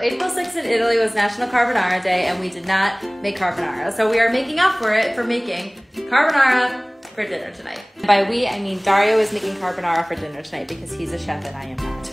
April 6th in Italy was National Carbonara Day and we did not make carbonara. So we are making up for it for making carbonara for dinner tonight. By we, I mean Dario is making carbonara for dinner tonight because he's a chef and I am not.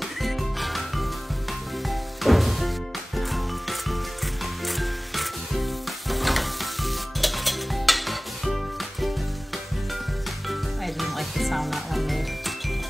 I didn't like the sound that one made.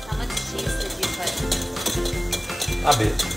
How much cheese did you put? A bit.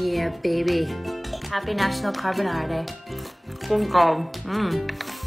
Yeah, baby. Happy National Carbonara Day. Good God. Mmm.